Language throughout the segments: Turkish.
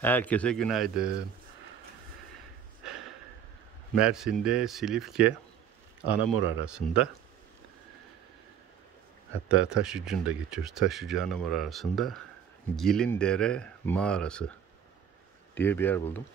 Herkese günaydın. Mersin'de Silifke Anamur arasında hatta Taşucu'nu da geçiyoruz. Taşucu Anamur arasında Gilindere Mağarası diye bir yer buldum.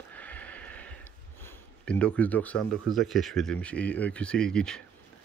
1999'da keşfedilmiş. Öyküsü ilginç.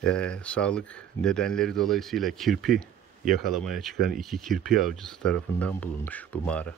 Ee, sağlık nedenleri dolayısıyla kirpi yakalamaya çıkan iki kirpi avcısı tarafından bulunmuş bu mağara.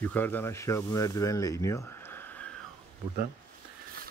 Yukarıdan aşağı bu merdivenle iniyor. Buradan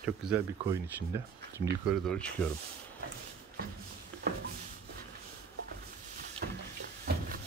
çok güzel bir koyun içinde. Şimdi yukarı doğru çıkıyorum.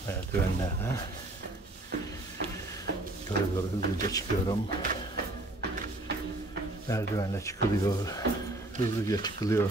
Merdivenlerden yukarı doğru hızlıca çıkıyorum. Merdivenle çıkılıyor. Hızlıca çıkılıyor.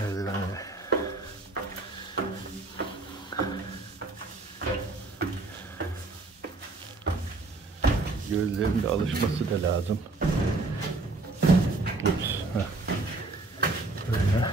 Merdivenle. Gözlerin de alışması da lazım. Ups. heh. Böyle.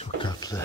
Çok tatlı.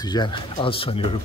Oksijen az sanıyorum.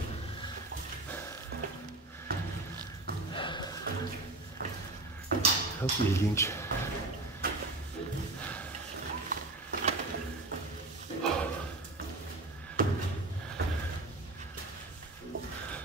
Çok ilginç.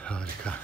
Harika.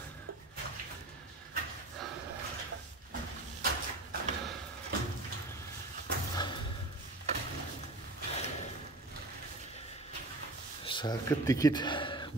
Sarkıt dikit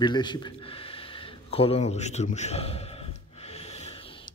birleşip kolon oluşturmuş.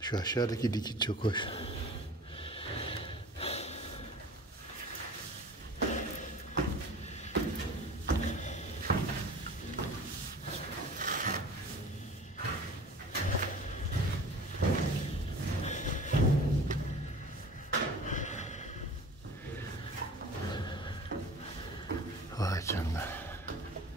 Şu aşağıdaki dikit çok hoş.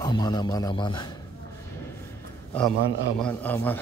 Aman aman aman. Aman aman aman.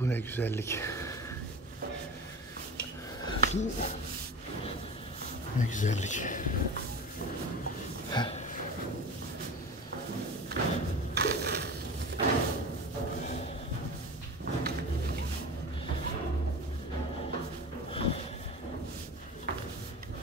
Bu ne güzellik. Ne güzellik.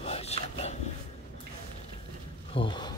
Vay canına. Oh.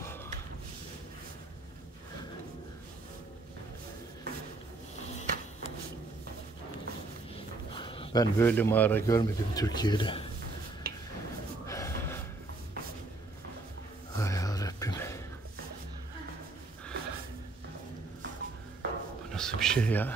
Ben böyle mağara görmedim Türkiye'de. Ay Rabbim. Bu nasıl bir şey ya?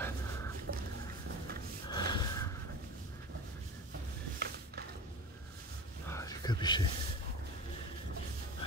Harika bir şey.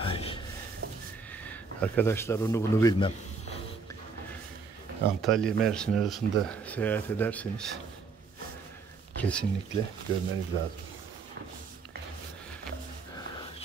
Ay. Arkadaşlar onu bunu bilmem. Antalya Mersin arasında seyahat ederseniz kesinlikle görmeniz lazım.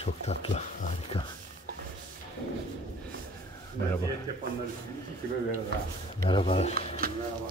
Çok tatlı, harika. Merhaba. Diyet yapanlar için 2 kilo verir ha. Merhabalar. Merhaba.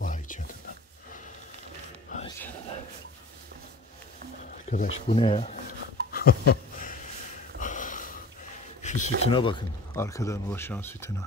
Vay canına. Vay canına. Arkadaş bu ne ya? Sütüne bakın. Arkadan ulaşan sütüne.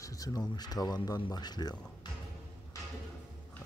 Sütün olmuş tavandan başlıyor.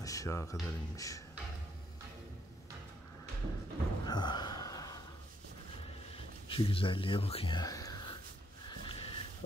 Aşağı kadar inmiş. Şu güzelliğe bakın ya.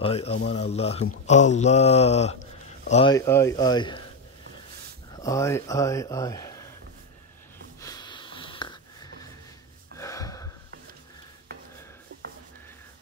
Ay aman Allah'ım. Allah. Ay ay ay. Ay ay ay.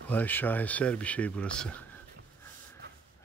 Vay şaheser bir şey burası.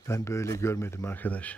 Ben böyle görmedim arkadaş.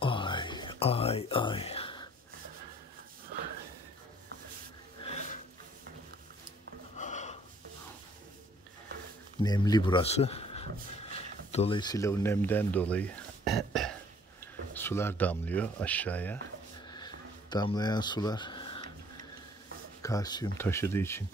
Ay ay ay. Nemli burası. Dolayısıyla o nemden dolayı sular damlıyor aşağıya. Damlayan sular kalsiyum taşıdığı için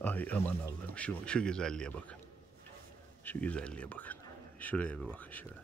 ay aman Allah'ım şu, şu güzelliğe bakın. Şu güzelliğe bakın. Şuraya bir bakın şöyle.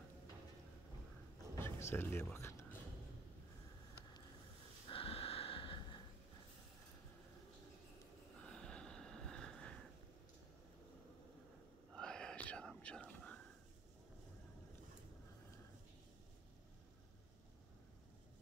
Şu güzelliğe bakın.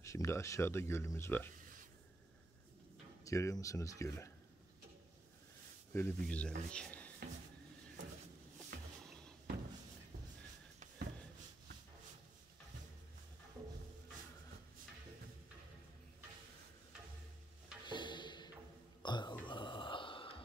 Şimdi aşağıda gölümüz var. Görüyor musunuz gölü? Böyle bir güzellik. Allah.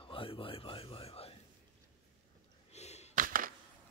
Vay vay vay vay vay.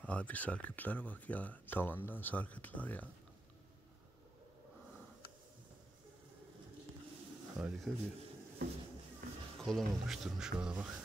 Abi sarkıtlara bak ya. Tavandan sarkıtlar ya. Harika bir kolon oluşturmuş orada bak.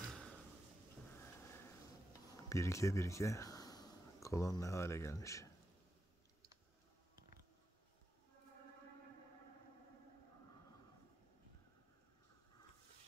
Birike birike kolon ne hale gelmiş.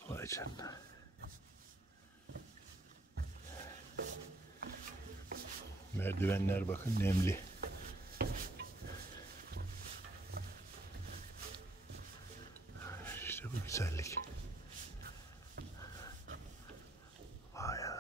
Vay canına. Merdivenler bakın nemli. İşte bu güzellik.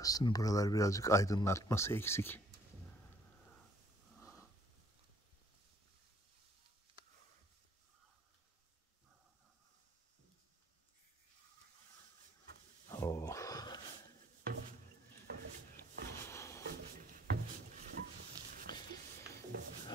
Aslında buralar birazcık aydınlatması eksik. Oh.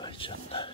Ay canına.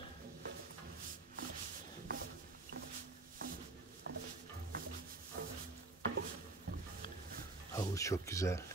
Havuz çok güzel.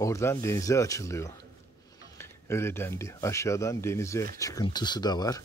Oradan denize açılıyor. Öyle dendi. Aşağıdan denize çıkıntısı da var.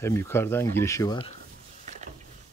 Hem yukarıdan girişi var.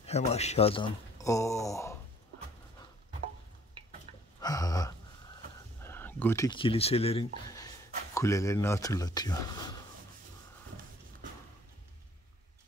Hem aşağıdan. Oo. Ha. Gotik kiliselerin kulelerini hatırlatıyor.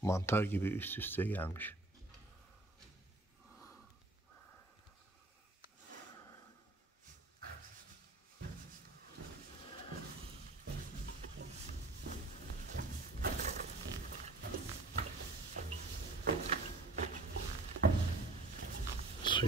Mantar gibi üst üste gelmiş.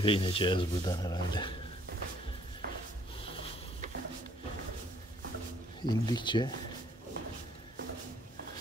Suya ineceğiz buradan herhalde. İndikçe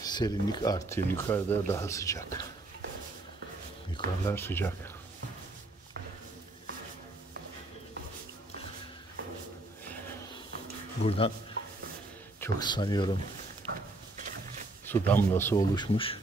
serinlik artıyor. Yukarıda daha sıcak. Yukarılar sıcak. Buradan çok sanıyorum su damlası oluşmuş.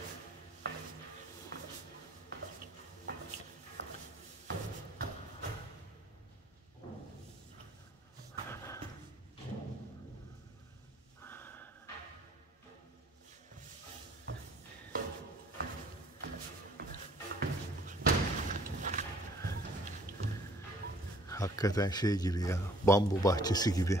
Hakikaten şey gibi ya. Bambu bahçesi gibi.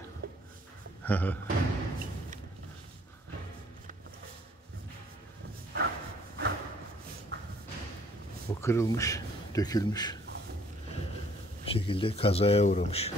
o kırılmış, dökülmüş. Şekilde kazaya uğramış.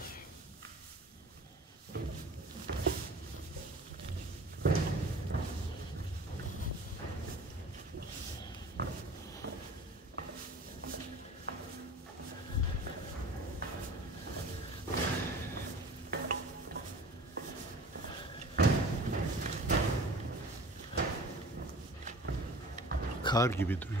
Kar gibi duruyor.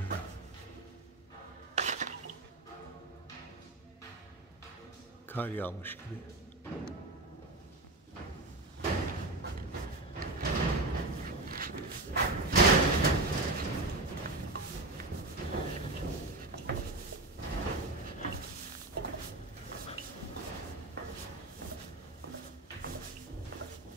Kar yağmış gibi.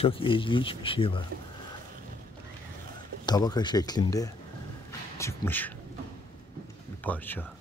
Çok ilginç bir şey var. Tabaka şeklinde çıkmış bir parça.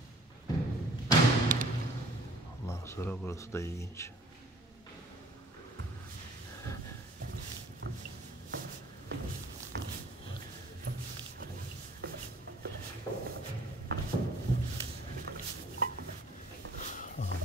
Ondan sonra burası da ilginç.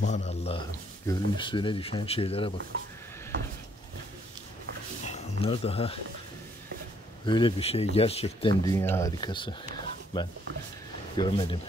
Aman Allah'ım. Gölün üstüne düşen şeylere bak. Bunlar daha böyle bir şey gerçekten dünya harikası. Ben görmedim.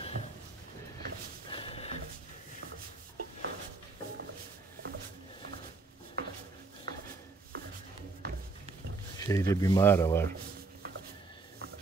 Şeyde bir mağara var.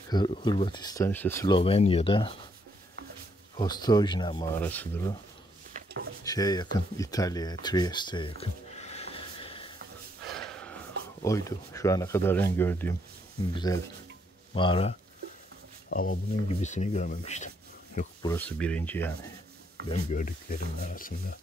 Hır- Hırvatistan işte Slovenya'da Kostojna mağarasıdır o şeye yakın, İtalya'ya, Trieste'ye yakın. Oydu şu ana kadar en gördüğüm güzel mağara. Ama bunun gibisini görmemiştim. Yok burası birinci yani. Benim gördüklerimin arasında.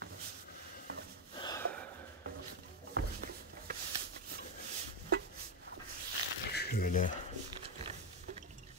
Şöyle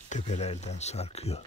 tepelerden sarkıyor.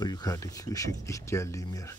O yukarıdaki ışık ilk geldiğim yer.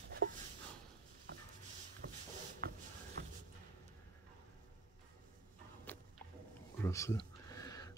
Burası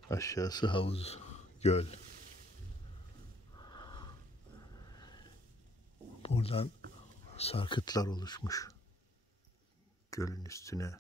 aşağısı havuz, göl. Buradan sarkıtlar oluşmuş. Gölün üstüne.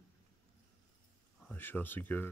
Aşağısı göl.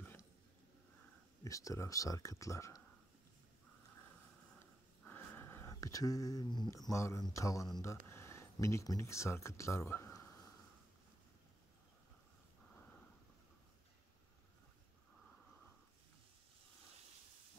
Üst taraf sarkıtlar. Bütün mağaranın tavanında minik minik sarkıtlar var.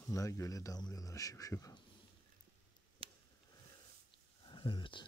Bunlar göle damlıyorlar şıp şıp. Evet.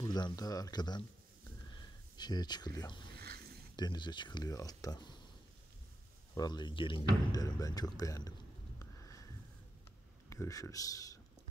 Buradan da arkadan şeye çıkılıyor. Denize çıkılıyor alttan. Vallahi gelin görün derim ben çok beğendim. Görüşürüz.